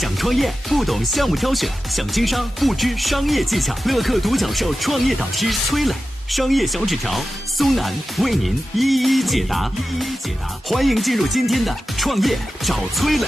想创业不懂项目挑选，想经商不知商业技巧。乐客独角兽创业导师崔磊，商业小纸条苏南为您一一解答。一一解答，欢迎进入今天的创业找崔磊。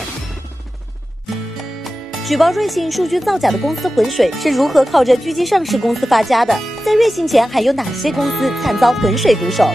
举报瑞幸数据造假的公司浑水是如何靠着狙击上市公司发家的？在瑞幸前还有哪些公司惨遭浑水毒手？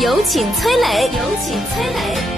有请崔磊，有请崔磊。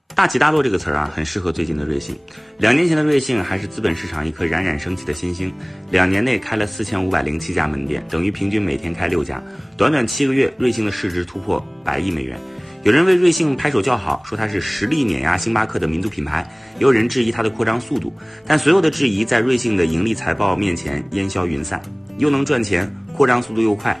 大起大落这个词儿啊，很适合最近的瑞幸。两年前的瑞幸还是资本市场一颗冉冉升起的新星，两年内开了四千五百零七家门店，等于平均每天开六家。短短七个月，瑞幸的市值突破百亿美元。有人为瑞幸拍手叫好，说它是实力碾压星巴克的民族品牌；也有人质疑它的扩张速度。但所有的质疑在瑞幸的盈利财报面前烟消云散。又能赚钱，扩张速度又快，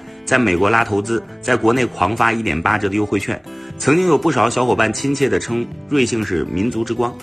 在美国拉投资，在国内狂发一点八折的优惠券。曾经有不少小伙伴亲切地称瑞幸是民族之光，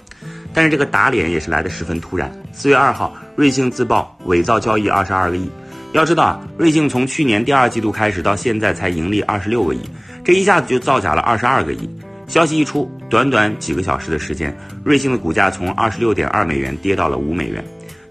但是这个打脸也是来得十分突然。四月二号，瑞幸自曝伪造交易二十二个亿。要知道啊，瑞幸从去年第二季度开始到现在才盈利二十六个亿，这一下子就造假了二十二个亿。消息一出，短短几个小时的时间，瑞幸的股价从二十六点二美元跌到了五美元。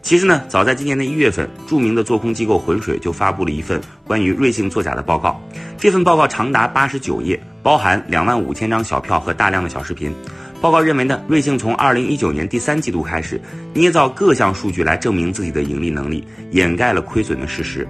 其实呢，早在今年的一月份，著名的做空机构浑水就发布了一份关于瑞幸作假的报告。这份报告长达八十九页，包含两万五千张小票和大量的小视频。报告认为呢，瑞幸从二零一九年第三季度开始，捏造各项数据来证明自己的盈利能力，掩盖了亏损的事实。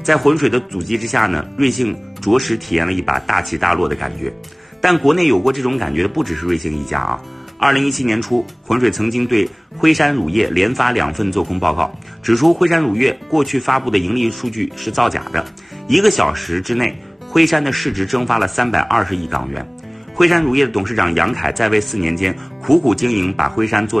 在浑水的阻击之下呢，瑞幸着实体验了一把大起大落的感觉。但国内有过这种感觉的不只是瑞幸一家啊。二零一七年初，浑水曾经对辉山乳业连发两份做空报告，指出辉山乳业过去发布的盈利数据是造假的。一个小时之内，辉山的市值蒸发了三百二十亿港元。辉山乳业的董事长杨凯在位四年间，苦苦经营，把辉山做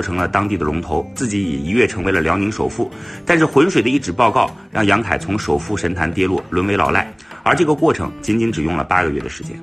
成了当地的龙头，自己也一跃成为了辽宁首富。但是浑水的一纸报告，让杨凯从首富神坛跌落，沦为老赖。而这个过程仅仅只用了八个月的时间。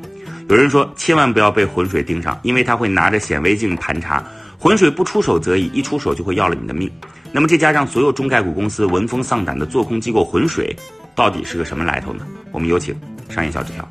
有人说，千万不要被浑水盯上，因为他会拿着显微镜盘查。浑水不出手则已，一出手就会要了你的命。那么这家让所有中概股公司闻风丧胆的做空机构浑水，到底是个什么来头呢？我们有请商业小纸条。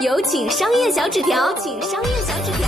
有请商业小纸条，请商业小纸条。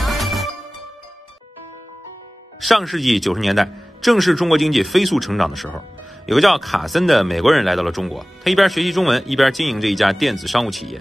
上世纪九十年代，正是中国经济飞速成长的时候。有个叫卡森的美国人来到了中国，他一边学习中文，一边经营着一家电子商务企业。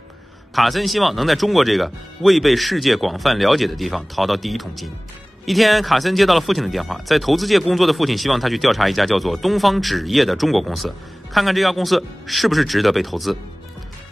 卡森希望能在中国这个未被世界广泛了解的地方淘到第一桶金。一天，卡森接到了父亲的电话，在投资界工作的父亲希望他去调查一家叫做东方纸业的中国公司，看看这家公司是不是值得被投资。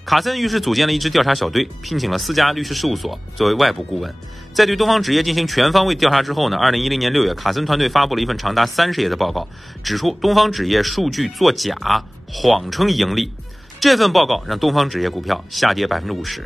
卡森于是组建了一支调查小队，聘请了四家律师事务所作为外部顾问。在对东方纸业进行全方位调查之后呢，二零一零年六月，卡森团队发布了一份长达三十页的报告，指出东方纸业数据作假，谎称盈利。这份报告让东方纸业股票下跌百分之五十。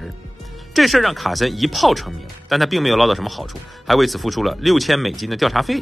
这事儿让卡森一炮成名，但他并没有捞到什么好处，还为此付出了六千美金的调查费。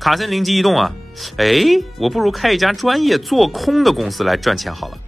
卡森灵机一动啊，哎，我不如开一家专业做空的公司来赚钱好了。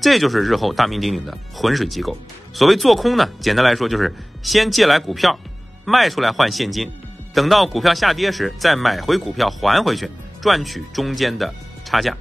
这就是日后大名鼎鼎的浑水机构。所谓做空呢，简单来说就是先借来股票，卖出来换现金，等到股票下跌时再买回股票还回去，赚取中间的差价。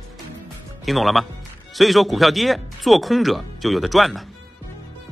听懂了吗？所以说股票跌，做空者就有的赚呢。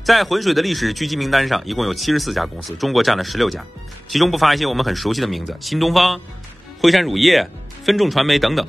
在浑水的历史狙击名单上，一共有七十四家公司，中国占了十六家，其中不乏一些我们很熟悉的名字：新东方、辉山乳业、分众传媒等等。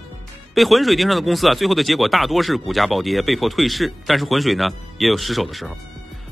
被浑水盯上的公司啊，最后的结果大多是股价暴跌，被迫退市。但是浑水呢，也有失手的时候。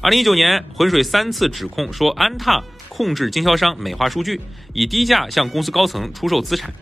二零一九年，浑水三次指控说安踏控制经销商美化数据，以低价向公司高层出售资产。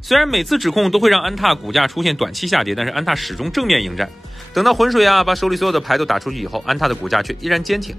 虽然每次指控都会让安踏股价出现短期下跌，但是安踏始终正面迎战。等到浑水啊把手里所有的牌都打出去以后，安踏的股价却依然坚挺。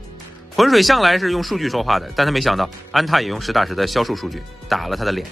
浑水向来是用数据说话的，但他没想到安踏也用实打实的销售数据打了他的脸。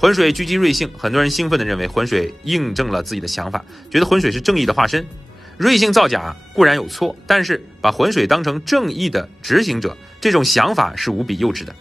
浑水狙击瑞幸，很多人兴奋地认为浑水印证了自己的想法，觉得浑水是正义的化身。瑞幸造假固然有错，但是把浑水当成正义的执行者，这种想法是无比幼稚的。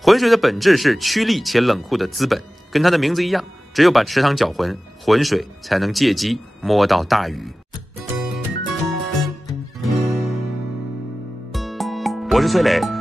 浑水的本质是趋利且冷酷的资本，跟它的名字一样，只有把池塘搅浑，浑水才能借机摸到大鱼。我是崔磊。